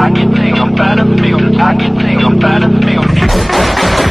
I can think I'm better feel. I can think I'm better feel.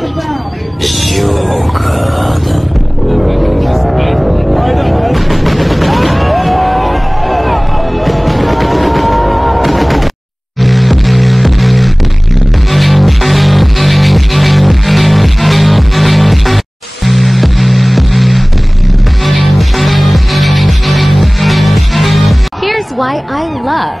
Here's why I love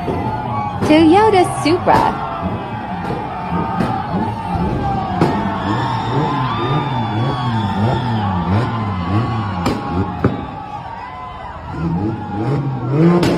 Toyota Supra. Mm-hmm.